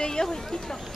de erro aqui, então. tá?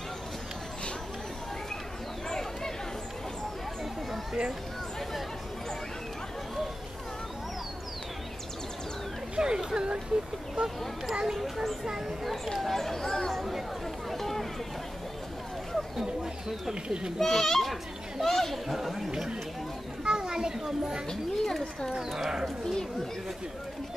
Olha como a menina está.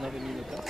9 minutos.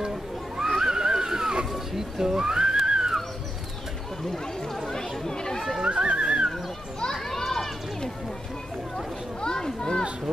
Acá. Chito. Eso.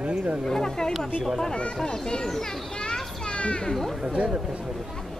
Míralo. Para acá, papito, la casa,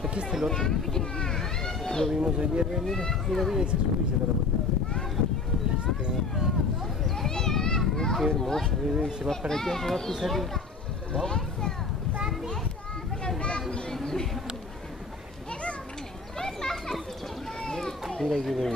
Aquí está el otro. Lo vimos ayer, mira, mira, mira, y se sube y se da la vuelta. Este, mira qué hermoso, bebé, y se va para allá, se va a pisar. Mira, mira.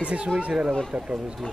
Y se sube y se da la vuelta otra vez, mira.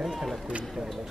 Está la cuevita de los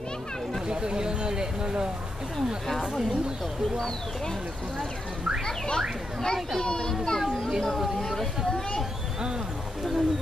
Yo no le, no lo... Es un acabo bonito.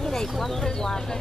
Mira, ¿y cuánto guarda?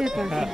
¿Qué pasa?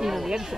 Y abierto.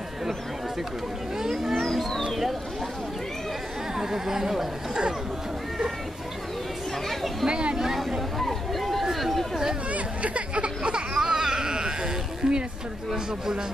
Mira esas tortugas populares.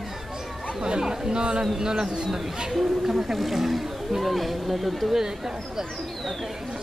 No, las, no las haciendo bien. ¿Cómo está escuchando? Mira la, tortuga de acá. Y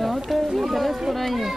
la otra por ahí.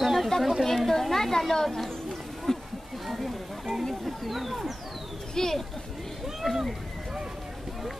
No está comiendo nada, los. Sí.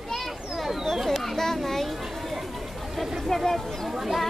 Las dos están ahí. La.